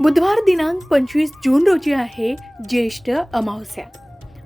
बुधवार दिनांक पंचवीस जून रोजी आहे ज्येष्ठ अमावस्या.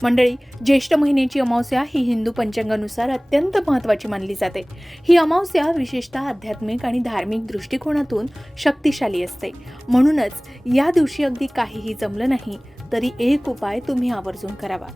मंडळी ज्येष्ठ महिन्याची अमावस्या ही हिंदू पंचांगानुसार अत्यंत महत्त्वाची मानली जाते. ही अमावस्या विशेषतः आध्यात्मिक आणि धार्मिक दृष्टिकोनातून शक्तिशाली असते. म्हणूनच या दिवशी अगदी काहीही जमलं नाही तरी एक उपाय तुम्ही आवर्जून करावा.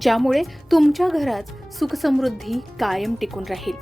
ज्यामुळे तुमच्या घरात सुखसमृद्धी कायम टिकून राहील.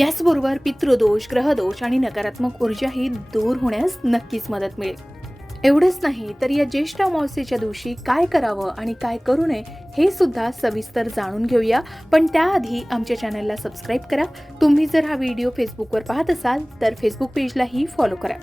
याचबरोबर पितृदोष ग्रहदोष आणि नकारात्मक ऊर्जाही दूर होण्यास नक्कीच मदत मिळेल. एवढंच नाही तर या ज्येष्ठ अमावस्येच्या दिवशी काय करावं आणि काय करू नये हे सुद्धा सविस्तर जाणून घेऊया. पण त्याआधी आमच्या चॅनलला सबस्क्राईब करा. तुम्ही जर हा व्हिडिओ फेसबुकवर पाहत असाल तर फेसबुक पेजलाही फॉलो करा.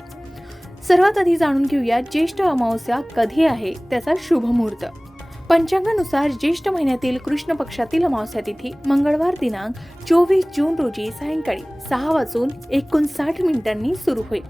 सर्वात आधी जाणून घेऊया ज्येष्ठ अमावस्या कधी आहे त्याचा शुभ मुहूर्त. पंचांगानुसार ज्येष्ठ महिन्यातील कृष्ण पक्षातील अमावस्या तिथी मंगळवार दिनांक चोवीस जून रोजी सायंकाळी सहा वाजून एकोणसाठ मिनिटांनी सुरू होईल.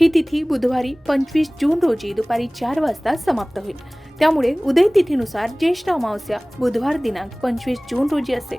ही तिथी बुधवारी पंचवीस जून रोजी दुपारी चार वाजता समाप्त होईल. त्यामुळे उदय तिथीनुसार ज्येष्ठ अमावस्या बुधवार दिनांक पंचवीस जून रोजी असेल.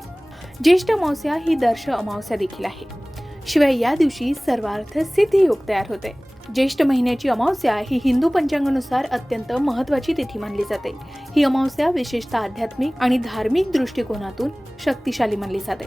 ज्येष्ठ अमावस्या ही दर्श अमावस्या देखील आहे. शिवाय या दिवशी सर्वार्थ सिद्धी योग तयार होते ज्येष्ठ महिन्याची अमावस्या ही हिंदू पंचांगानुसार अत्यंत महत्वाची तिथी मानली जाते. ही अमावस्या विशेषतः आध्यात्मिक आणि धार्मिक दृष्टिकोनातून शक्तिशाली मानली जाते.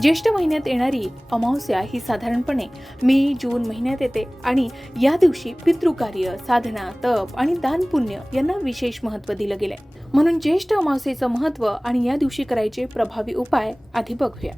ज्येष्ठ महिन्यात येणारी अमावस्या ही साधारणपणे मे जून महिन्यात येते आणि या दिवशी पितृकार्य साधना तप आणि दानपुण्य यांना विशेष महत्त्व दिलं गेलंय. म्हणून ज्येष्ठ अमावस्येचं महत्त्व आणि या दिवशी करायचे प्रभावी उपाय आधी बघूया.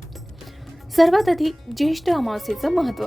सर्वात आधी ज्येष्ठ अमावस्येचं महत्त्व.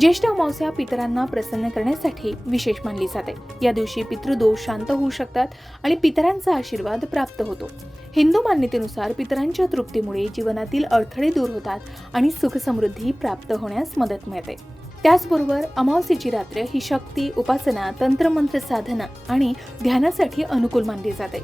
ज्येष्ठ अमावस्या पितरांना प्रसन्न करण्यासाठी विशेष मानली जाते. या दिवशी पितृदोष शांत होऊ शकतात आणि पितरांचा आशीर्वाद प्राप्त होतो. हिंदू मान्यतेनुसार पितरांच्या तृप्तीमुळे जीवनातील अडथळे दूर होतात आणि सुखसमृद्धी प्राप्त होण्यास मदत मिळते. त्याचबरोबर अमावस्येची रात्र ही शक्ती उपासना तंत्रमंत्र साधना आणि ध्यानासाठी अनुकूल मानली जाते.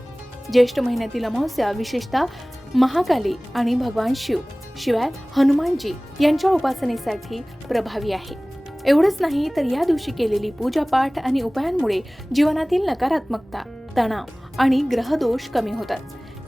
ज्येष्ठ महिन्यातील अमावस्या विशेषतः महाकाली आणि भगवान शिव शिवाय हनुमानजी यांच्या उपासनेसाठी प्रभावी आहे. एवढंच नाही तर या दिवशी केलेली पूजापाठ आणि उपायांमुळे जीवनातील नकारात्मकता तणाव आणि ग्रहदोष कमी होतात.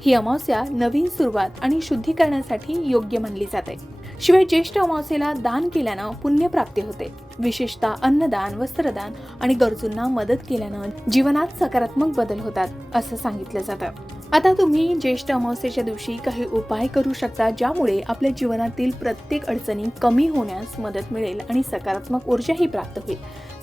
ही अमावस्या नवीन सुरुवात आणि शुद्धीकरणासाठी योग्य मानली जाते. शिवाय ज्येष्ठ अमावस्येला दान केल्यानं पुण्यप्राप्ती होते. विशेषतः अन्नदान वस्त्रदान आणि गरजूंना मदत केल्यानं जीवनात सकारात्मक बदल होतात असं सांगितलं जातं. आता तुम्ही ज्येष्ठ अमावस्येच्या दिवशी काही उपाय करू शकता ज्यामुळे आपल्या जीवनातील प्रत्येक अडचणी कमी होण्यास मदत मिळेल आणि सकारात्मक ऊर्जाही प्राप्त होईल.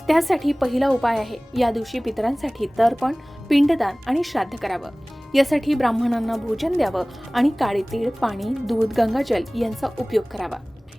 त्यासाठी पहिला उपाय आहे या दिवशी पितरांसाठी तर्पण पिंडदान आणि श्राद्ध करावं. यासाठी ब्राह्मणांना भोजन द्यावं आणि काळे तीळ पाणी दूध गंगाजल यांचा उपयोग करावा.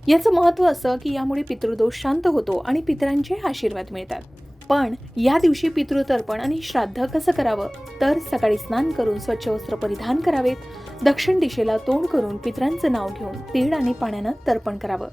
याचं महत्त्व असं की यामुळे पितृदोष शांत होतो आणि पितरांचे आशीर्वाद मिळतात. पण या दिवशी पितृतर्पण आणि श्राद्ध कसं करावं? तर सकाळी स्नान करून स्वच्छ वस्त्र परिधान करावेत. दक्षिण दिशेला तोंड करून पितरांचं नाव घेऊन तीळ आणि पाण्यानं तर्पण करावं.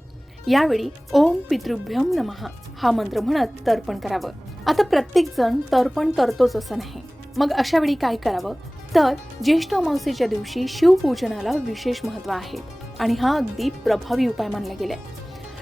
यावेळी ओम पितृभ्यम नमः हा मंत्र म्हणत तर्पण करावं. आता प्रत्येक जण तर्पण करतोच असं नाही. मग अशा वेळी काय करावं? तर ज्येष्ठ अमावस्येच्या दिवशी शिवपूजनाला विशेष महत्त्व आहे आणि हा अगदी प्रभावी उपाय मानला गेलाय.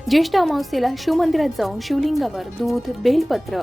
ज्येष्ठ अमावस्येला शिवमंदिरात जाऊन शिवलिंगावर दूध बेलपत्र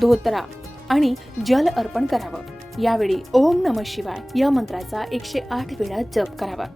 धोतरा आणि जल अर्पण करावं. यावेळी ओम नम शिवाय या मंत्राचा एकशे आठ वेळा जप करावा.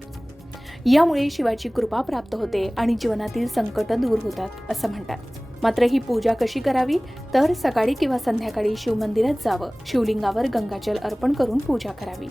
यामुळे शिवाची कृपा प्राप्त होते आणि जीवनातील संकट दूर होतात असं म्हणतात. मात्र ही पूजा कशी करावी? तर सकाळी किंवा संध्याकाळी शिवमंदिरात जावं. शिवलिंगावर गंगाजल अर्पण करून पूजा करावी.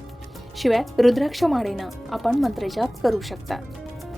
शिवाय रुद्राक्ष माळेनं आपण मंत्रजाप करू शकता.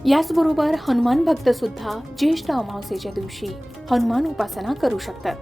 याचबरोबर हनुमान भक्त सुद्धा ज्येष्ठ अमावस्येच्या दिवशी हनुमान उपासना करू शकतात.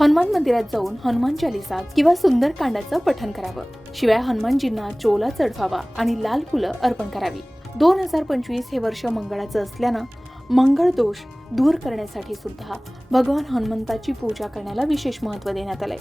हनुमान मंदिरात जाऊन हनुमान चालिसा किंवा सुंदर कांडाचं करावं. शिवाय हनुमानजींना चोला चढवावा आणि लाल फुलं अर्पण करावी. दोन हजार पंचवीस हे वर्ष मंगळाचं असल्यानं मंगळ दोष दूर करण्यासाठी सुद्धा भगवान हनुमंताची पूजा करण्याला विशेष महत्त्व देण्यात आलंय.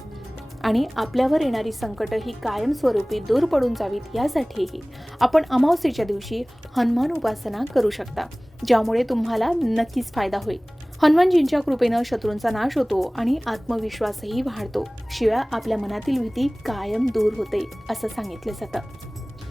आणि आपल्यावर येणारी संकट ही कायमस्वरूपी दूर पडून जावीत यासाठीही आपण अमावस्येच्या दिवशी हनुमान उपासना करू शकता ज्यामुळे तुम्हाला नक्कीच फायदा होईल. हनुमानजींच्या कृपेनं शत्रूंचा नाश होतो आणि आत्मविश्वासही वाढतो. शिवाय आपल्या मनातील भीती कायम दूर होते असं सांगितलं जातं.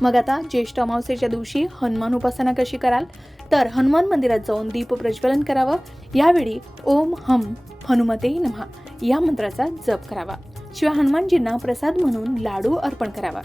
मग आता ज्येष्ठ अमावस्येच्या दिवशी हनुमान उपासना कशी कराल? तर हनुमान मंदिरात जाऊन दीप प्रज्वलन करावं. यावेळी ओम हम हनुमते नमहा या मंत्राचा जप करावा. शिवाय हनुमानजींना प्रसाद म्हणून लाडू अर्पण करावा.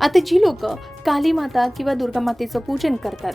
आता जी लोक काली माता किंवा दुर्गा मातेचं पूजन करतात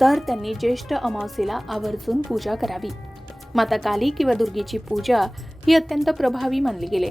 तर त्यांनी ज्येष्ठ अमावस्येला आवर्जून पूजा करावी. माता काली किंवा दुर्गेची पूजा ही अत्यंत प्रभावी मानली गेली.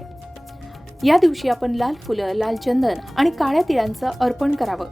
या दिवशी आपण लाल फुलं लाल चंदन आणि काळ्या तिळांचं अर्पण करावं.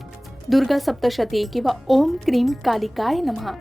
दुर्गा सप्तशती किंवा ओम क्रीम कालिकाय नमहा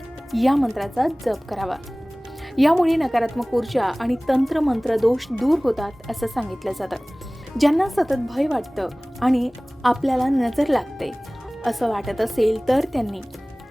या मंत्राचा जप करावा. यामुळे नकारात्मक ऊर्जा आणि तंत्र मंत्र दोष दूर होतात असं सांगितलं जातं. ज्यांना सतत भय वाटतं आणि आपल्याला नजर लागते असं वाटत असेल तर त्यांनी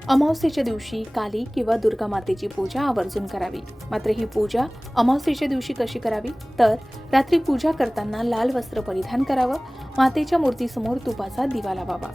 अमावस्येच्या दिवशी काली किंवा दुर्गा मातेची पूजा आवर्जून करावी. मात्र ही पूजा अमावस्येच्या दिवशी कशी करावी? तर रात्री पूजा करताना लाल वस्त्र परिधान करावं मातेच्या मूर्तीसमोर तुपाचा दिवा लावावा.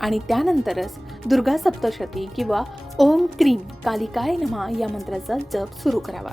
आणि त्यानंतरच दुर्गा सप्तशती किंवा ओम क्रीम कालिकाय नमा या मंत्राचा जप सुरू करावा.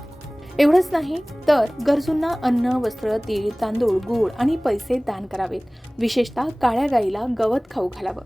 एवढंच नाही तर गरजूंना अन्न वस्त्र तीळ तांदूळ गूळ आणि पैसे दान करावेत. विशेषतः काळ्या गाईला गवत खाऊ घालावं.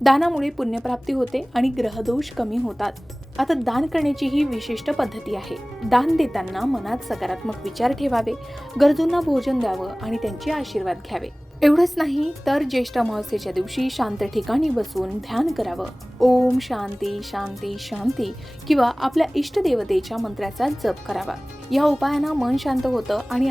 दानामुळे पुण्यप्राप्ती होते आणि ग्रहदोष कमी होतात. आता दान करण्याची ही विशिष्ट पद्धती आहे. दान देताना मनात सकारात्मक विचार ठेवावे गरजूंना भोजन द्यावं आणि त्यांचे आशीर्वाद घ्यावे. एवढंच नाही तर ज्येष्ठ अमावस्येच्या दिवशी शांत ठिकाणी बसून ध्यान करावं. ओम शांती शांती शांती किंवा आपल्या इष्टदेवतेच्या मंत्राचा जप करावा. या उपायांना मन शांत होतं आणि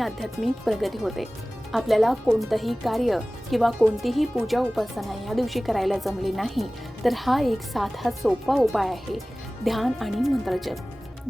आध्यात्मिक प्रगती होते. आपल्याला कोणतंही कार्य किंवा कोणतीही पूजा उपासना या दिवशी करायला जमली नाही तर हा एक साधा सोपा उपाय आहे. ध्यान आणि मंत्रजप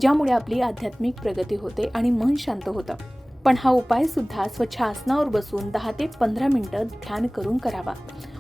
ज्यामुळे आपली आध्यात्मिक प्रगती होते आणि मन शांत होतं. पण हा उपाय सुद्धा स्वच्छ आसनावर बसून दहा ते पंधरा मिनिटं ध्यान करून करावा.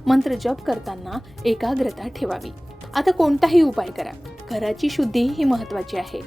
मंत्र जप करताना एकाग्रता ठेवावी. आता कोणताही उपाय करा. घराची शुद्धी ही महत्वाची आहे.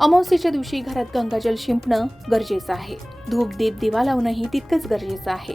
अमावस्येच्या दिवशी घरात गंगाजल शिंपणं गरजेचं आहे. धूप दीप दिवा लावणंही तितकंच गरजेचं आहे.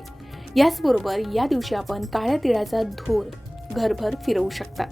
याचबरोबर या दिवशी आपण काळ्या तिळाचा धूर घरभर फिरवू शकता.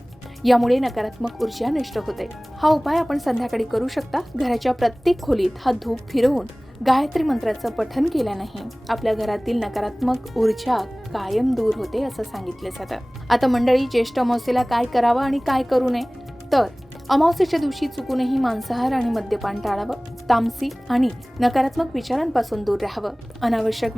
यामुळे नकारात्मक ऊर्जा नष्ट होते. हा उपाय आपण संध्याकाळी करू शकता. घराच्या प्रत्येक खोलीत हा धूप फिरवून गायत्री मंत्राचं पठन केल्यानेही आपल्या घरातील नकारात्मक ऊर्जा कायम दूर होते असं सांगितलं जातं. आता मंडळी ज्येष्ठ अमावस्येला काय करावं आणि काय करू नये? तर अमावस्येच्या दिवशी चुकूनही मांसाहार आणि मद्यपान टाळावं. तामसिक आणि नकारात्मक विचारांपासून दूर राहावं. अनावश्यक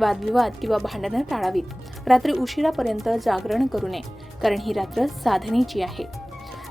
वादविवाद किंवा भांडणं टाळावीत. रात्री उशिरापर्यंत जागरण करू नये कारण ही रात्र साधनेची आहे.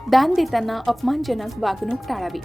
दान देताना अपमानजनक वागणूक टाळावी.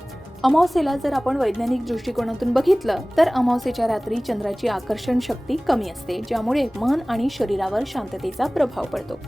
अमावस्येला जर आपण वैज्ञानिक दृष्टिकोनातून बघितलं तर अमावस्येच्या रात्री चंद्राची आकर्षण शक्ती कमी असते ज्यामुळे मन आणि शरीरावर शांततेचा प्रभाव पडतो.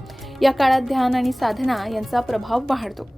या काळात ध्यान आणि साधना यांचा प्रभाव वाढतो.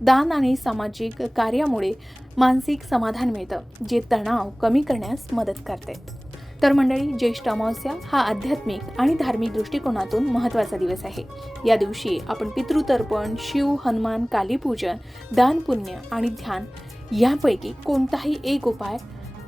दान आणि सामाजिक कार्यामुळे मानसिक समाधान मिळतं जे तणाव कमी करण्यास मदत करते. तर मंडळी ज्येष्ठ अमावस्या हा आध्यात्मिक आणि धार्मिक दृष्टिकोनातून महत्त्वाचा दिवस आहे. या दिवशी आपण पितृतर्पण शिव हनुमान कालीपूजन दानपुण्य आणि ध्यान यापैकी कोणताही एक उपाय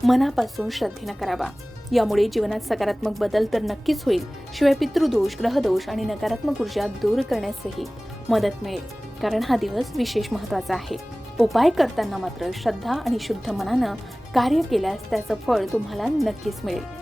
मनापासून श्रद्धेनं करावा. यामुळे जीवनात सकारात्मक बदल तर नक्कीच होईल. शिवाय पितृदोष ग्रहदोष आणि नकारात्मक ऊर्जा दूर करण्यासही मदत मिळेल. कारण हा दिवस विशेष महत्त्वाचा आहे. उपाय करताना मात्र श्रद्धा आणि शुद्ध मनानं कार्य केल्यास त्याचं फळ तुम्हाला नक्कीच मिळेल.